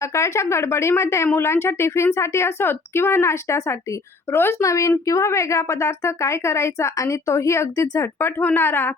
सकाळच्या गडबडीमध्ये मुलांच्या टिफिनसाठी असोत किंवा नाश्त्यासाठी रोज नवीन किंवा वेगळा पदार्थ काय करायचा आणि तोही अगदी झटपट होणारा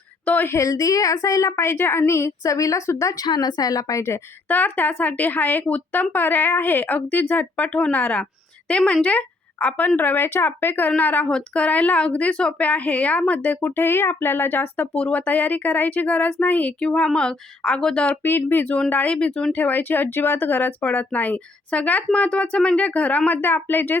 तो हेल्दीही असायला पाहिजे आणि चवीला सुद्धा छान असायला पाहिजे. तर त्यासाठी हा एक उत्तम पर्याय आहे अगदी झटपट होणारा. ते म्हणजे आपण रव्याचे आप्पे करणार आहोत. करायला अगदी सोपे आहे. यामध्ये कुठेही आपल्याला जास्त पूर्वतयारी करायची गरज नाही किंवा मग अगोदर पीठ भिजून डाळी भिजून ठेवायची अजिबात गरज पडत नाही. सगळ्यात महत्त्वाचं म्हणजे घरामध्ये आपले जे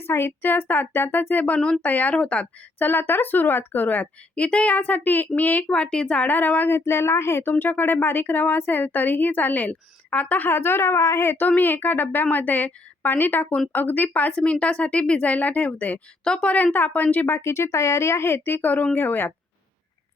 साहित्य असतात त्यातच हे बनवून तयार होतात. चला तर सुरुवात करूयात. इथे यासाठी मी एक वाटी जाडा रवा घेतलेला आहे. तुमच्याकडे बारीक रवा असेल तरीही चालेल. आता हा जो रवा आहे तो मी एका डब्यामध्ये पाणी टाकून अगदी पाच मिनिटासाठी भिजायला ठेवते. तोपर्यंत आपण जी बाकीची तयारी आहे ती करून घेऊयात.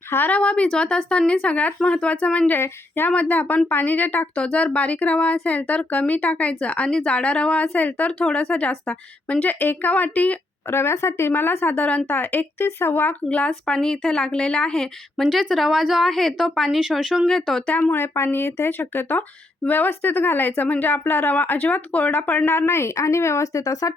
हा रवा भिजवत असताना सगळ्यात महत्त्वाचं म्हणजे यामध्ये आपण पाणी जे टाकतो जर बारीक रवा असेल तर कमी टाकायचं आणि जाडा रवा असेल तर थोडासा जास्त. म्हणजे एका वाटी रव्यासाठी मला साधारणतः एक ते सव्वा ग्लास पाणी इथे लागलेलं आहे. म्हणजेच रवा जो आहे तो पाणी शोषून घेतो त्यामुळे पाणी इथे शक्यतो व्यवस्थित घालायचं. म्हणजे आपला रवा अजिबात कोरडा पडणार नाही आणि व्यवस्थित असा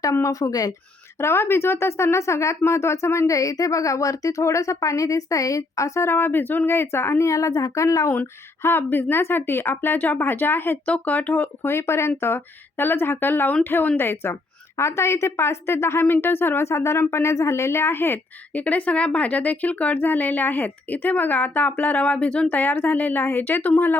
टम्म फुगेल. रवा भिजवत असताना सगळ्यात महत्त्वाचं म्हणजे इथे बघा वरती थोडंसं पाणी दिसतंय. असा रवा भिजवून घ्यायचा आणि याला झाकण लावून हा भिजण्यासाठी आपल्या ज्या भाज्या आहेत तो कट हो होईपर्यंत त्याला झाकण लावून ठेवून द्यायचं. आता इथे पाच ते दहा मिनटं सर्वसाधारणपणे झालेले आहेत. इकडे सगळ्या भाज्या देखील कट झालेल्या आहेत. इथे बघा आता आपला रवा भिजून तयार झालेला आहे. जे तुम्हाला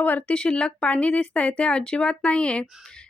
वरती शिल्लक पाणी दिसतंय ते अजिबात नाही आहे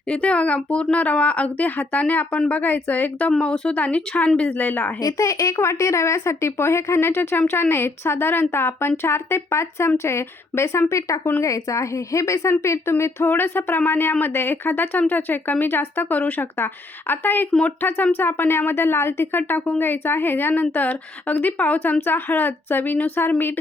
इथे बघा पूर्ण रवा अगदी हाताने आपण बघायचं एकदम मऊसूद आणि छान भिजलेला आहे. इथे एक वाटी रव्यासाठी पोहे खाण्याच्या चमच्याने साधारणतः आपण चार ते पाच चमचे बेसन पीठ टाकून घ्यायचं आहे. हे बेसन पीठ तुम्ही थोडंसं प्रमाण यामध्ये एखादा चमचाचे कमी जास्त करू शकता. आता एक मोठा चमचा आपण यामध्ये लाल तिखट टाकून घ्यायचा आहे. यानंतर अगदी पाव चमचा हळद चवीनुसार मीठ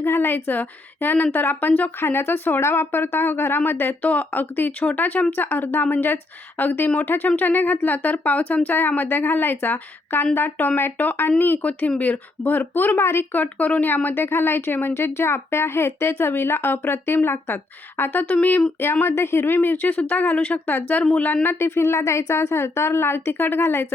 घालायचं. यानंतर आपण जो खाण्याचा सोडा वापरतो घरामध्ये तो अगदी छोटा चमचा अर्धा म्हणजेच अगदी मोठ्या चमच्याने घातला तर पाव चमचा यामध्ये घालायचा. कांदा टोमॅटो आणि कोथिंबीर भरपूर बारीक कट करून यामध्ये घालायचे. म्हणजे जे आप्पे आहेत ते चवीला अप्रतिम लागतात. आता तुम्ही यामध्ये हिरवी मिरचीसुद्धा घालू शकतात. जर मुलांना टिफिनला द्यायचा असेल तर लाल तिखट घालायचं.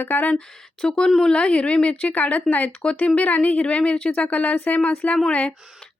कारण चुकून मुलं हिरवी मिरची काढत नाहीत. कोथिंबीर आणि हिरव्या मिरचीचा कलर सेम असल्यामुळे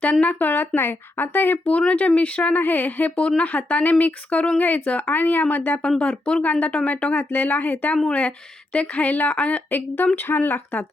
त्यांना कळत नाही. आता हे पूर्ण जे मिश्रण आहे हे पूर्ण हाताने मिक्स करून घ्यायचं आणि यामध्ये आपण भरपूर कांदा टोमॅटो घातलेला आहे. त्यामुळे ते खायला एकदम छान लागतात.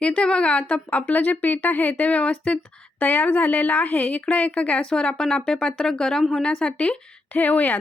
इथे बघा आता आपलं जे पीठ आहे ते व्यवस्थित तयार झालेलं आहे. इकडे एका गॅसवर आपण आपे पात्र गरम होण्यासाठी ठेवूयात.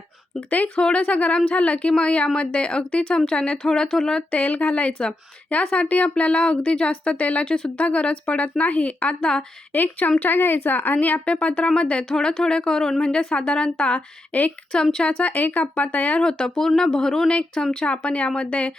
ते थोडंसं गरम झालं की मग यामध्ये अगदी चमच्याने थोडं थोडं तेल घालायचं. यासाठी आपल्याला अगदी जास्त तेलाची सुद्धा गरज पडत नाही. आता एक चमचा घ्यायचा आणि आप्पे पात्रामध्ये थोडं थोडे करून म्हणजे साधारणतः एक चमच्याचा एक आप्पा तयार होतं. पूर्ण भरून एक चमचा आपण यामध्ये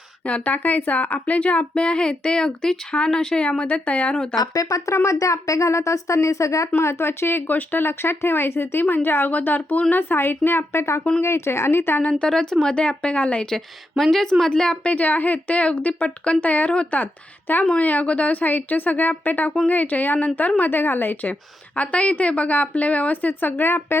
टाकायचा. आपले जे आप्पे आहेत ते अगदी छान असे यामध्ये तयार होतात. आप्पे पात्रामध्ये आप्पे घालत असताना सगळ्यात महत्त्वाची एक गोष्ट लक्षात ठेवायची ती म्हणजे अगोदर पूर्ण साईडने आप्पे टाकून घ्यायचे आणि त्यानंतरच मध्ये आप्पे घालायचे. म्हणजेच मधले आप्पे जे आहेत ते अगदी पटकन तयार होतात. त्यामुळे अगोदर साईडचे सगळे आप्पे टाकून घ्यायचे यानंतरमध्ये घालायचे. आता इथे बघा आपले व्यवस्थित सगळे आप्पे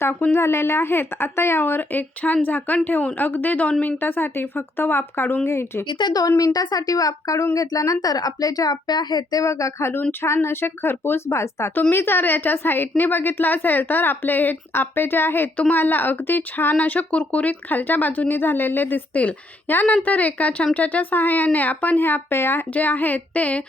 टाकून झालेले आहेत. आता यावर एक छान झाकण ठेवून अगदी दोन मिनिटासाठी फक्त वाफ काढून घ्यायची. इथे दोन मिनिटासाठी वाफ काढून घेतल्यानंतर आपले जे आप्पे आहेत ते बघा खालून छान असे खरपूस भाजतात. तुम्ही जर याच्या साईडने बघितलं असेल तर आपले हे आप्पे जे आहेत तुम्हाला अगदी छान असे कुरकुरीत खालच्या बाजूनी झालेले दिसतील. यानंतर एका चमच्याच्या सहाय्याने आपण हे आप्पे जे आहेत ते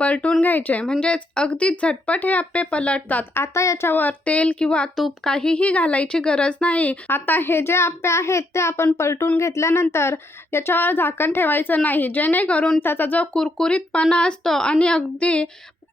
पलटून घ्यायचे. म्हणजेच अगदी झटपट हे आप्पे पलटतात. आता याच्यावर तेल किंवा तूप काहीही घालायची गरज नाही. आता हे जे आप्पे आहेत ते आपण पलटून घेतल्यानंतर याच्यावर झाकण ठेवायचं नाही. जेणेकरून त्याचा जो कुरकुरीतपणा असतो आणि अगदी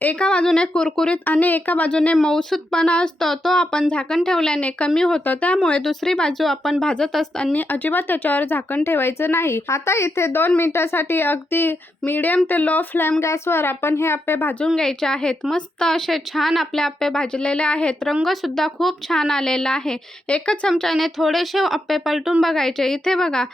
एका बाजूने कुरकुरीत आणि एका बाजूने मऊसूतपणा असतो तो आपण झाकण ठेवल्याने कमी होतो. त्यामुळे दुसरी बाजू आपण भाजत असताना अजिबात त्याच्यावर झाकण ठेवायचं नाही. आता इथे दोन मिनिटासाठी अगदी मीडियम ते लो फ्लेम गॅसवर आपण हे आप्पे भाजून घ्यायचे आहेत. मस्त असे छान आपले आप्पे भाजलेले आहेत. रंगसुद्धा खूप छान आलेला आहे. एकच चमच्याने थोडेसे आप्पे पलटून बघायचे. इथे बघा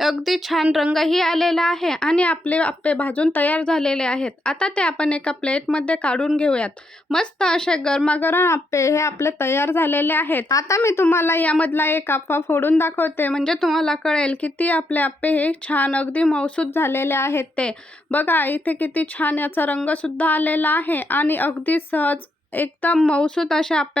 अगदी छान रंगही आलेला आहे आणि आपले आप्पे भाजून तयार झालेले आहेत. आता ते आपण एका प्लेटमध्ये काढून घेऊयात. मस्त असे गरमागरम आप्पे हे आपले तयार झालेले आहेत. आता मी तुम्हाला यामधला एक आप्पा फोडून दाखवते. म्हणजे तुम्हाला कळेल किती आपले आप्पे हे छान अगदी मौसूद झालेले आहेत ते. बघा इथे किती छान याचा रंगसुद्धा आलेला आहे आणि अगदी सहज एकदम मऊसूत असे आप्पे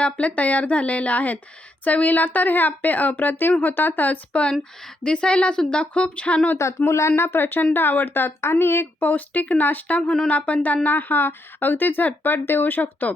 आपले तयार झालेले आहेत. चवीला तर हे आप्पे अप्रतिम होतातच पण दिसायलासुद्धा खूप छान होतात. मुलांना प्रचंड आवडतात आणि एक पौष्टिक नाश्ता म्हणून आपण त्यांना हा अगदी झटपट देऊ शकतो.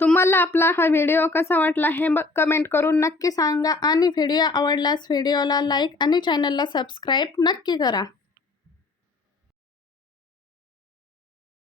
तुम्हाला आपला हा व्हिडिओ कसा वाटला हे ब कमेंट करून नक्की सांगा आणि व्हिडिओ आवडल्यास व्हिडिओला लाईक आणि चॅनलला सबस्क्राईब नक्की करा.